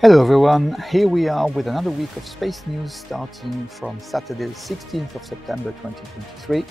Hello everyone, here we are with another week of space news starting from Saturday the 16th of September 2023.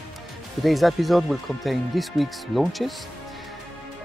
Today's episode will contain this week's launches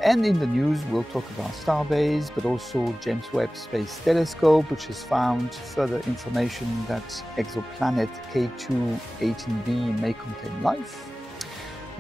and in the news we'll talk about Starbase but also James Webb Space Telescope which has found further information that exoplanet K2-18b may contain life.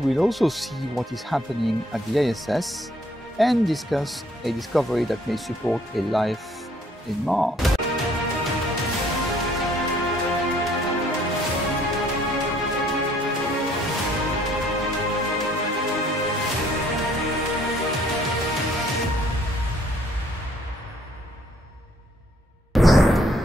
We'll also see what is happening at the ISS and discuss a discovery that may support a life in Mars.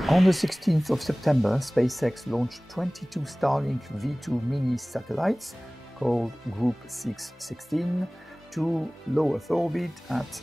On the 16th of September, SpaceX launched 22 Starlink V2 mini satellites called Group 616 to low Earth orbit at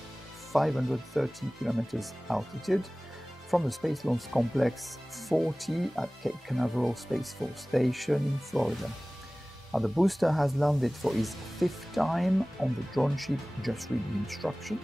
530 kilometers altitude from the Space Launch Complex 40 at Cape Canaveral Space Force Station in Florida. Now, the booster has landed for his fifth time on the drone ship Just Read the Instructions.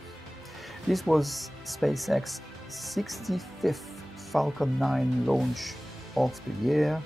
This was SpaceX's 65th Falcon 9 launch of the year.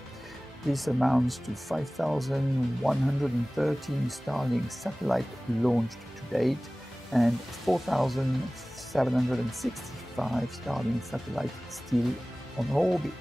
This amounts to 5,113 Starlink satellite launched to date and 4,760 five Starlink satellites still on orbit.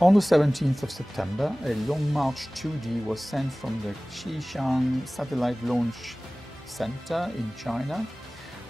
On the 17th of September, a Long March 2D was sent from the Xichang Satellite Launch Center in China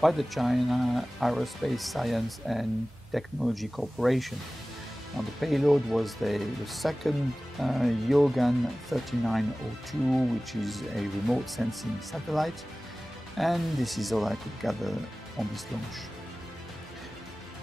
by the China Aerospace Science and Technology Corporation. Now, the payload was the, the second uh, Yaogan 3902, which is a remote sensing satellite, and this is all I could gather on this launch.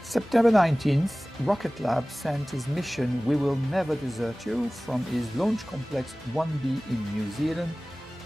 September 19th, Rocket Lab sent his mission We Will Never Desert You from his Launch Complex 1B in New Zealand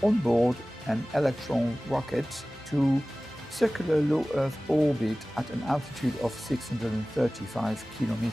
on board an Electron rocket to circular low Earth orbit at an altitude of 635 km.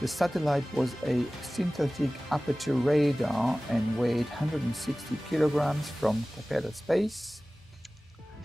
The satellite was a synthetic aperture radar and weighed 160 kilograms from Capella Space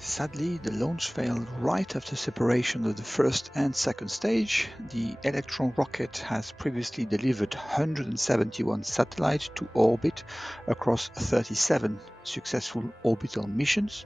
Sadly, the launch failed right after separation of the first and second stage. The Electron rocket has previously delivered 171 satellites to orbit across 37 successful orbital missions.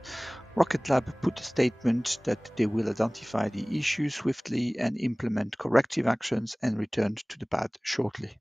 Rocket Lab put a statement that they will identify the issue swiftly and implement corrective actions and return to the pad shortly.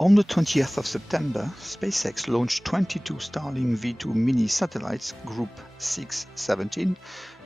On the 20th of September, SpaceX launched 22 Starlink V2 mini satellites Group 617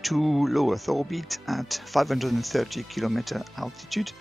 to low Earth orbit at 530 km altitude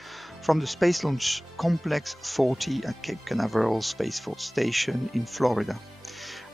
from the Space Launch Complex 40 at Cape Canaveral Space Force Station in Florida.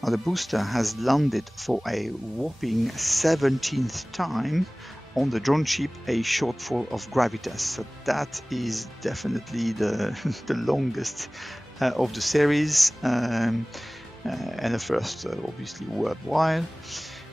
Now, the booster has landed for a whopping 17th time on the drone ship a shortfall of gravitas. So that is definitely the, the longest of the series um, uh, and the first, uh, obviously, worldwide.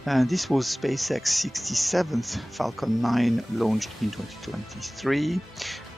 this was SpaceX 67th Falcon 9 launched in 2023.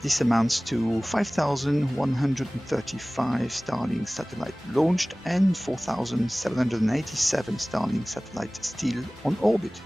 This amounts to 5,135 Starlink satellites launched and 4,787 Starlink satellites still on orbit.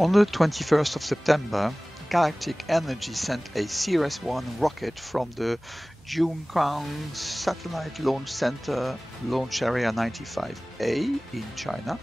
On the 21st of September, Galactic Energy sent a Ceres-1 rocket from the Jiuquan Satellite Launch Center Launch Area 95A in China,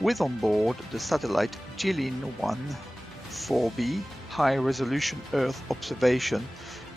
with on board the satellite Jilin-1 4B high resolution Earth observation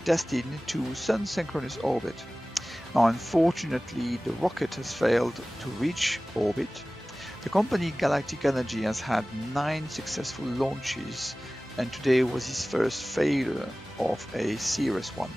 destined to Sun synchronous orbit. Now, unfortunately, the rocket has failed to reach orbit. The company Galactic Energy has had nine successful launches, and today was his first failure of a Ceres-1.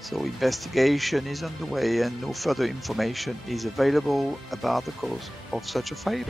So investigation is underway and no further information is available about the cause of such a fire.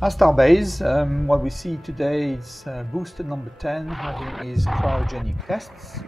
At Starbase, um, what we see today is uh, booster number 10 having his cryogenic tests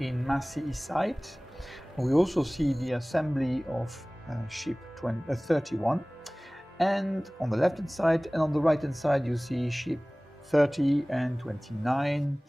in Massey site. We also see the assembly of uh, ship 20, uh, 31 and on the left hand side and on the right hand side you see ship 30 and 29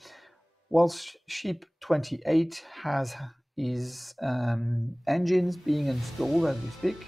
whilst ship 28 has his um, engines being installed as we speak.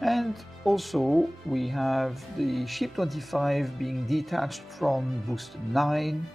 And also we have the Ship 25 being detached from Booster 9.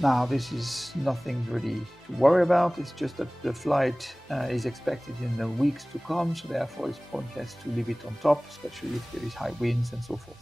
Now this is nothing really to worry about, it's just that the flight uh, is expected in the weeks to come, so therefore it's pointless to leave it on top, especially if there is high winds and so forth.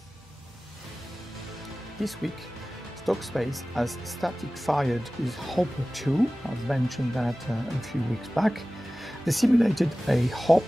This week, Stoke Space has static fired his Hopper 2, I've mentioned that uh, a few weeks back. They simulated a hop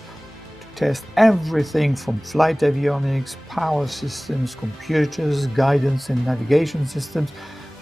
to test everything from flight avionics, power systems, computers, guidance and navigation systems,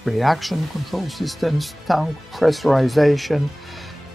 reaction control systems, tank pressurization,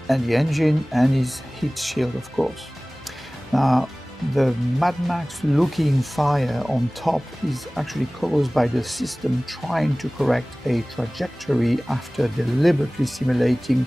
and the engine and his heat shield, of course. Now, the Mad Max looking fire on top is actually caused by the system trying to correct a trajectory after deliberately simulating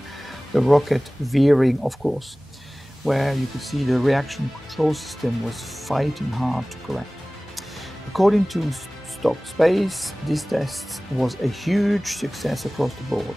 the rocket veering, of course where you could see the reaction control system was fighting hard to correct. According to Stoke Space, this test was a huge success across the board.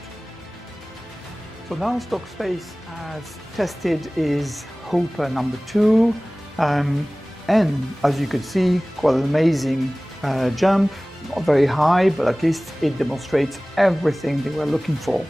So now Stoke Space has tested is Hopper number two, um, and as you can see, quite an amazing uh, jump, not very high, but at least it demonstrates everything they were looking for.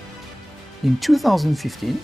In 2015,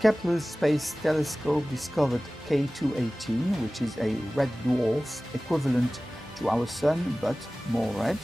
Kepler's Space Telescope discovered K2-18, which is a red dwarf equivalent to our Sun but more red,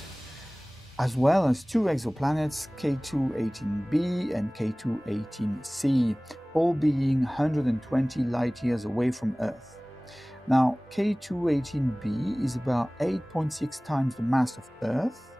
as well as two exoplanets K2-18b and K2-18c, all being 120 light years away from Earth. Now, K2-18b is about 8.6 times the mass of Earth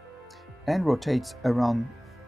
and rotates around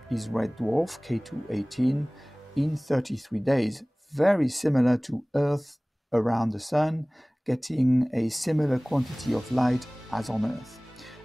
his red dwarf K2-18 in 33 days, very similar to Earth around the Sun, getting a similar quantity of light as on Earth.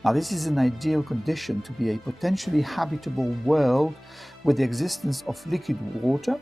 Now, this is an ideal condition to be a potentially habitable world with the existence of liquid water.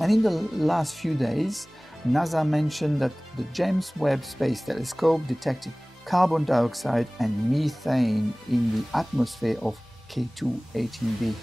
And in the last few days, NASA mentioned that the James Webb Space Telescope detected carbon dioxide and methane in the atmosphere of K2-18b.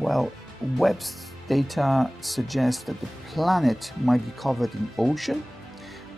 Well, Webb's Data suggests that the planet might be covered in ocean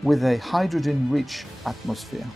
with a hydrogen-rich atmosphere.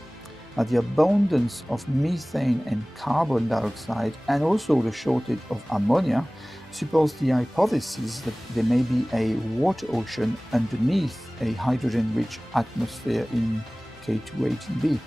Now, the abundance of methane and carbon dioxide and also the shortage of ammonia supports the hypothesis that there may be a water ocean underneath a hydrogen-rich atmosphere in K2-18b.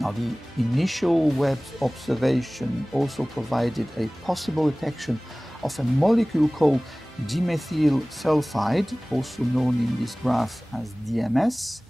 Now, the initial Webb observation also provided a possible detection of a molecule called dimethyl sulfide, also known in this graph as DMS.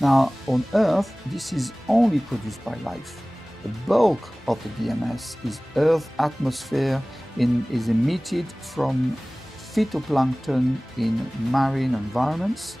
Now, on Earth, this is only produced by life. The bulk of the DMS is Earth atmosphere is emitted from phytoplankton in marine environments.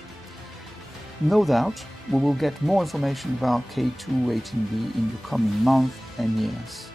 No doubt, we will get more information about K2-18b in the coming months and years.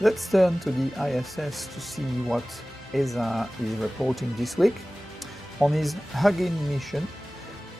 Let's turn to the ISS to see what ESA is reporting this week. On his Huginn mission,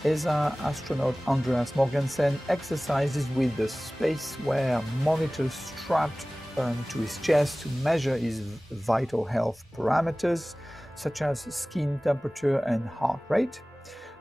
ESA astronaut Andreas Mogensen exercises with the Spaceware monitor strapped um, to his chest to measure his vital health parameters, such as skin temperature and heart rate.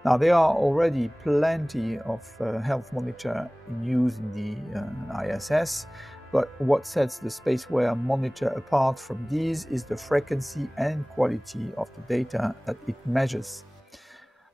Now, there are already plenty of uh, health monitor in use in the uh, ISS, but what sets the Spaceware monitor apart from these is the frequency and quality of the data that it measures.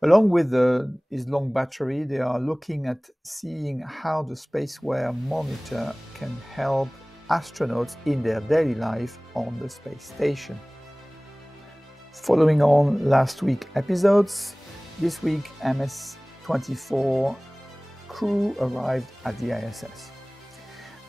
Along with uh, the, its long battery, they are looking at seeing how the Spaceware monitor can help astronauts in their daily life on the space station. Following on last week episodes, this week MS-24 crew arrived at the ISS.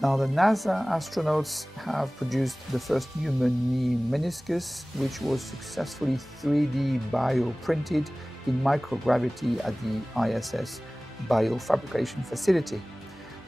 Now, the NASA astronauts have produced the first human knee meniscus, which was successfully 3D bioprinted in microgravity at the ISS biofabrication facility.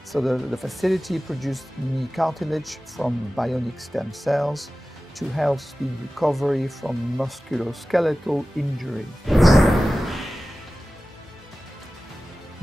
So the, the facility produced knee cartilage from bionic stem cells to help speed recovery from musculoskeletal injury.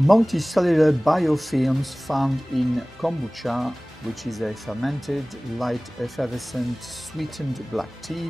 Multicellular biofilms found in kombucha, which is a fermented, light effervescent, sweetened black tea,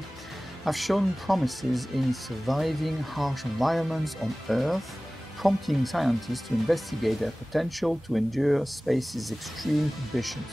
have shown promises in surviving harsh environments on Earth prompting scientists to investigate their potential to endure space's extreme conditions.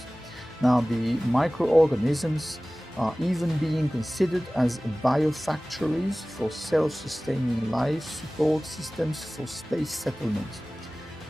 Now, the microorganisms are even being considered as biofactories for self-sustaining life support systems for space settlement.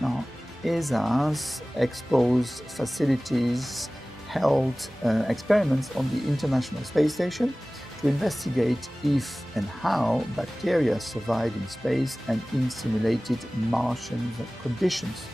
Now, ESA's exposed facilities held uh, experiments on the International Space Station to investigate if and how bacteria survive in space and in simulated Martian conditions.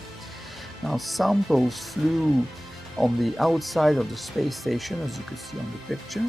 Now, samples flew on the outside of the space station, as you can see on the picture.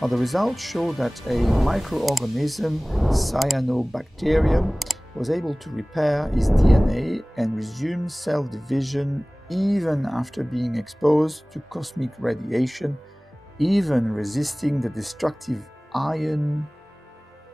Now, the results show that a microorganism, cyanobacterium, was able to repair its DNA and resume cell division even after being exposed to cosmic radiation, even resisting the destructive ion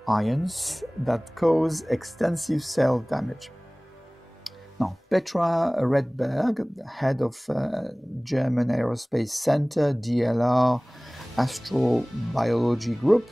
ions that cause extensive cell damage. Now, Petra Rettberg, head of uh, German Aerospace Center, DLR Astrobiology Group,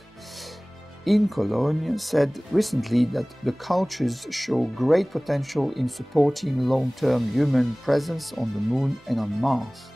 in Cologne said recently that the cultures show great potential in supporting long-term human presence on the moon and on Mars.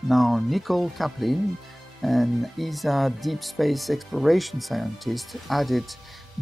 Now, Nicol Caplin, an ESA deep space exploration scientist, added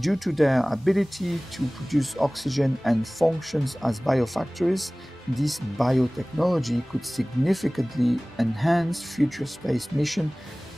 due to their ability to produce oxygen and functions as biofactories, this biotechnology could significantly enhance future space mission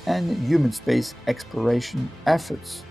and human space exploration efforts.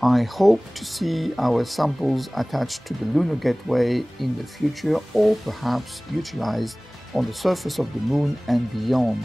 I hope to see our samples attached to the Lunar Gateway in the future or perhaps utilized on the surface of the Moon and beyond.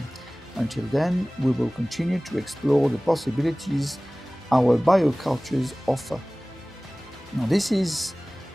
Until then, we will continue to explore the possibilities our biocultures offer. Now, this is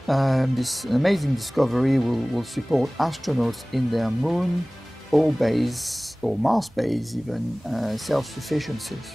um, this amazing discovery will, will support astronauts in their moon or base or Mars base even uh, self-sufficiencies.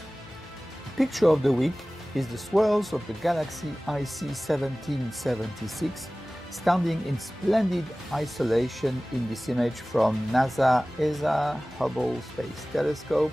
Picture of the week is the swirls of the galaxy IC 1776 standing in splendid isolation in this image from NASA ESA Hubble Space Telescope.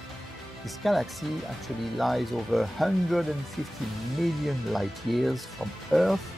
This galaxy actually lies over 150 million light years from Earth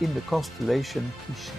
in the constellation Pisces.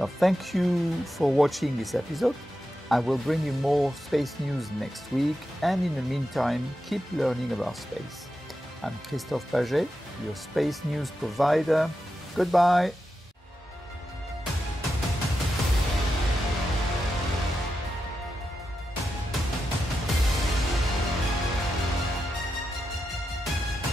Now thank you for watching this episode. I will bring you more space news next week and in the meantime keep learning about space. I'm Christophe Paget, your space news provider. Goodbye.